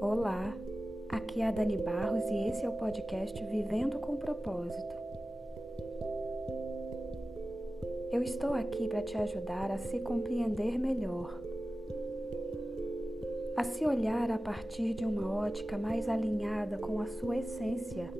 Olá, aqui é a Dani Barros e esse é o podcast Vivendo com Propósito. Eu estou aqui para te ajudar a se compreender melhor, a se olhar a partir de uma ótica mais alinhada com a sua essência,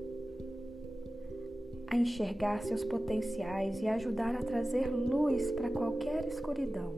a enxergar seus potenciais e ajudar a trazer luz para qualquer escuridão.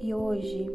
E hoje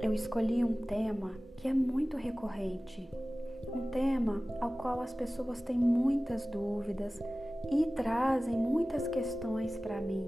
eu escolhi um tema que é muito recorrente, um tema ao qual as pessoas têm muitas dúvidas e trazem muitas questões para mim.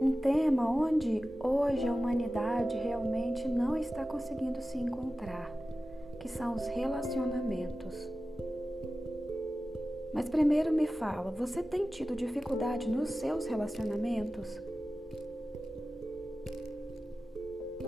Um tema onde hoje a humanidade realmente não está conseguindo se encontrar, que são os relacionamentos. Mas primeiro me fala, você tem tido dificuldade nos seus relacionamentos?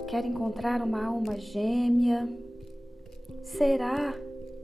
Quer encontrar uma alma gêmea? Será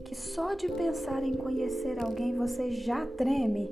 que só de pensar em conhecer alguém você já treme?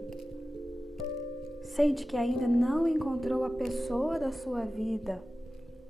Sente que ainda não encontrou a pessoa da sua vida?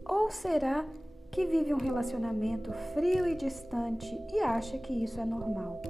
Ou será que vive um relacionamento frio e distante e acha que isso é normal?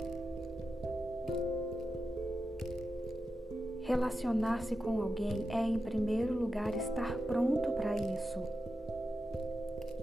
Relacionar-se com alguém é, em primeiro lugar, estar pronto para isso.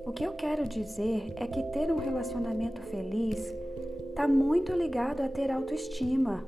O que eu quero dizer é que ter um relacionamento feliz está muito ligado a ter autoestima,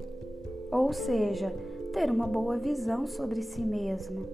ou seja, ter uma boa visão sobre si mesmo,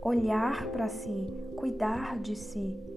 olhar para si, cuidar de si,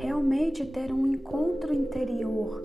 realmente ter um encontro interior,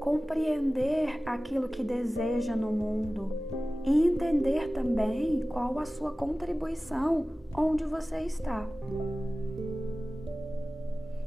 compreender aquilo que deseja no mundo e entender também qual a sua contribuição onde você está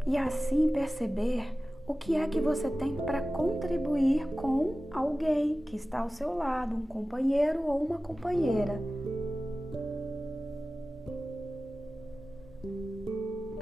e assim perceber o que é que você tem para contribuir com alguém que está ao seu lado, um companheiro ou uma companheira.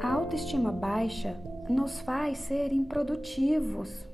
A autoestima baixa nos faz ser improdutivos.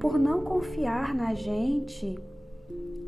Por não confiar na gente,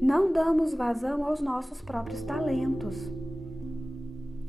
não damos vazão aos nossos próprios talentos.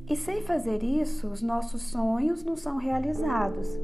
E sem fazer isso, os nossos sonhos não são realizados.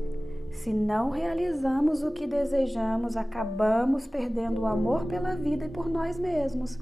Se não realizamos o que desejamos, acabamos perdendo o amor pela vida e por nós mesmos.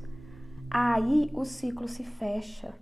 Aí o ciclo se fecha.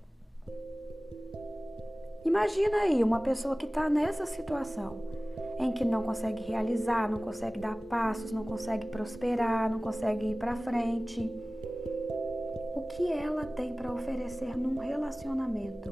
Imagina aí uma pessoa que está nessa situação, em que não consegue realizar, não consegue dar passos, não consegue prosperar, não consegue ir para frente. O que ela tem para oferecer num relacionamento?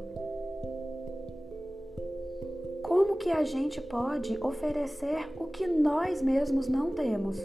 Como que a gente pode oferecer o que nós mesmos não temos?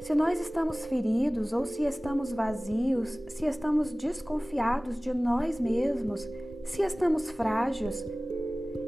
Se nós estamos feridos ou se estamos vazios, se estamos desconfiados de nós mesmos, se estamos frágeis,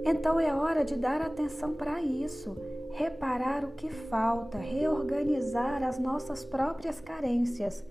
então é hora de dar atenção para isso, reparar o que falta, reorganizar as nossas próprias carências.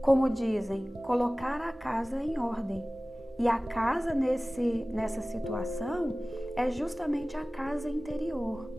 Como dizem, colocar a casa em ordem. E a casa nesse, nessa situação é justamente a casa interior.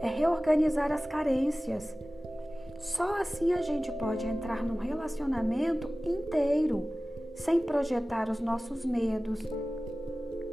É reorganizar as carências. Só assim a gente pode entrar num relacionamento inteiro, sem projetar os nossos medos.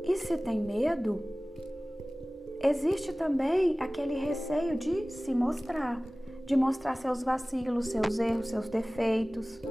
E se tem medo, existe também aquele receio de se mostrar, de mostrar seus vacilos, seus erros, seus defeitos.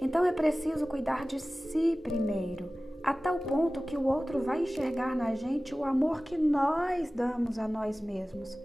Então é preciso cuidar de si primeiro, a tal ponto que o outro vai enxergar na gente o amor que nós damos a nós mesmos.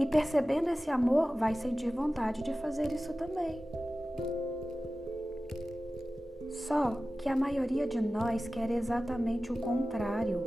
E percebendo esse amor, vai sentir vontade de fazer isso também. Só que a maioria de nós quer exatamente o contrário.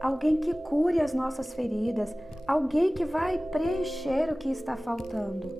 Alguém que cure as nossas feridas, alguém que vai preencher o que está faltando.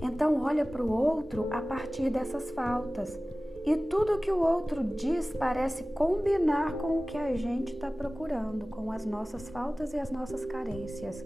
Então olha para o outro a partir dessas faltas. E tudo que o outro diz parece combinar com o que a gente está procurando, com as nossas faltas e as nossas carências.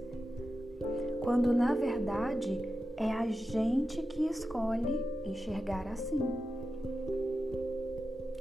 Quando na verdade é a gente que escolhe enxergar assim.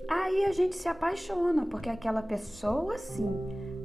Aí a gente se apaixona, porque aquela pessoa, sim,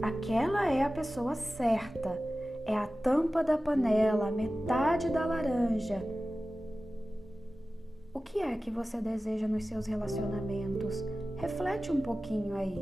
aquela é a pessoa certa. É a tampa da panela, metade da laranja. O que é que você deseja nos seus relacionamentos? Reflete um pouquinho aí.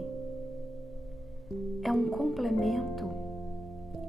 É um complemento?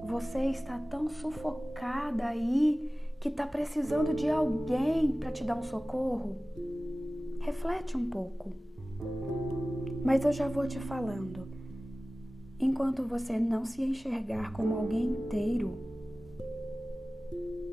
Você está tão sufocada aí que está precisando de alguém para te dar um socorro? Reflete um pouco. Mas eu já vou te falando. Enquanto você não se enxergar como alguém inteiro,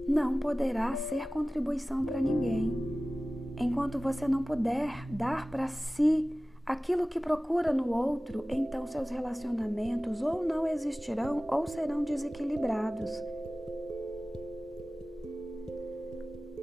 não poderá ser contribuição para ninguém. Enquanto você não puder dar para si aquilo que procura no outro, então seus relacionamentos ou não existirão ou serão desequilibrados.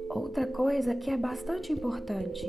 Outra coisa que é bastante importante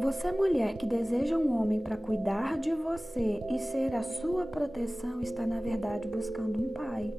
você, mulher que deseja um homem para cuidar de você e ser a sua proteção, está na verdade buscando um pai.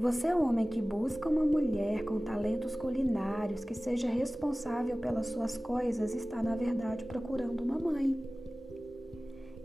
Você, homem que busca uma mulher com talentos culinários, que seja responsável pelas suas coisas, está na verdade procurando uma mãe.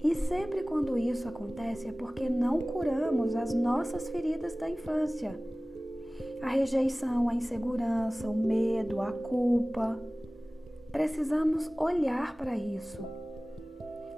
E sempre quando isso acontece é porque não curamos as nossas feridas da infância. A rejeição, a insegurança, o medo, a culpa, Precisamos olhar para isso.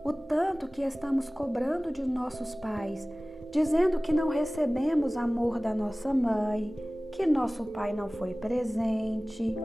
O tanto que estamos cobrando de nossos pais, dizendo que não recebemos amor da nossa mãe, que nosso pai não foi presente,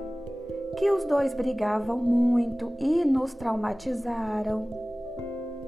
que os dois brigavam muito e nos traumatizaram,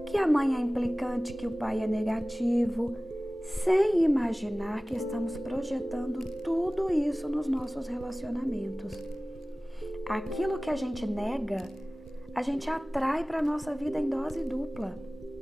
que a mãe é implicante, que o pai é negativo, sem imaginar que estamos projetando tudo isso nos nossos relacionamentos aquilo que a gente nega, a gente atrai para a nossa vida em dose dupla.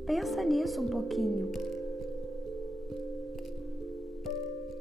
Pensa nisso um pouquinho.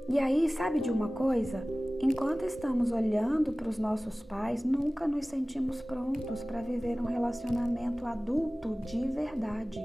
E aí, sabe de uma coisa? Enquanto estamos olhando para os nossos pais, nunca nos sentimos prontos para viver um relacionamento adulto de verdade.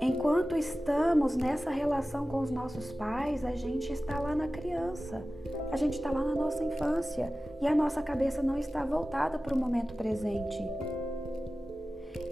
Enquanto estamos nessa relação com os nossos pais, a gente está lá na criança, a gente está lá na nossa infância e a nossa cabeça não está voltada para o momento presente.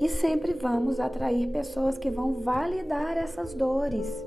E sempre vamos atrair pessoas que vão validar essas dores.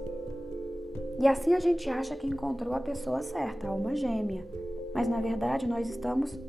E assim a gente acha que encontrou a pessoa certa, a alma gêmea. Mas na verdade nós estamos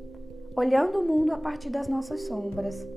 olhando o mundo a partir das nossas sombras.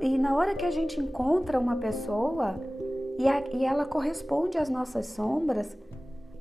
E na hora que a gente encontra uma pessoa e, a, e ela corresponde às nossas sombras,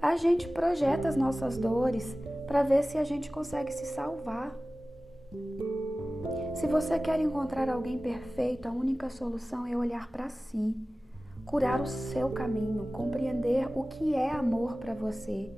a gente projeta as nossas dores para ver se a gente consegue se salvar. Se você quer encontrar alguém perfeito, a única solução é olhar para si, curar o seu caminho, compreender o que é amor para você,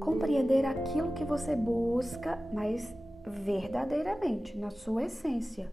compreender aquilo que você busca, mas verdadeiramente, na sua essência.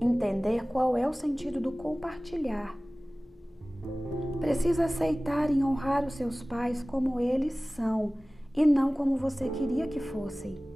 Entender qual é o sentido do compartilhar. Precisa aceitar e honrar os seus pais como eles são e não como você queria que fossem.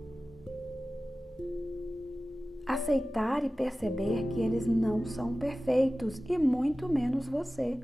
Aceitar e perceber que eles não são perfeitos e muito menos você.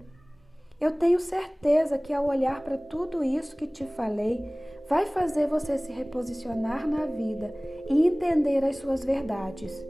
Eu tenho certeza que ao olhar para tudo isso que te falei, vai fazer você se reposicionar na vida e entender as suas verdades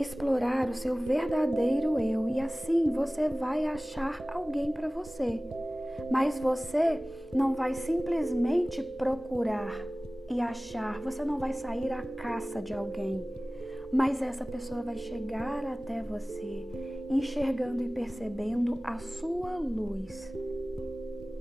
explorar o seu verdadeiro eu e assim você vai achar alguém para você. Mas você não vai simplesmente procurar e achar, você não vai sair à caça de alguém. Mas essa pessoa vai chegar até você, enxergando e percebendo a sua luz.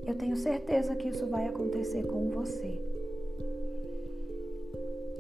Eu tenho certeza que isso vai acontecer com você.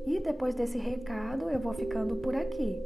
E depois desse recado, eu vou ficando por aqui.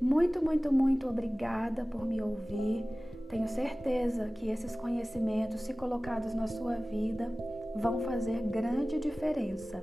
Muito, muito, muito obrigada por me ouvir. Tenho certeza que esses conhecimentos, se colocados na sua vida, vão fazer grande diferença.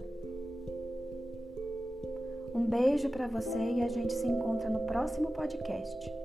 Um beijo para você e a gente se encontra no próximo podcast.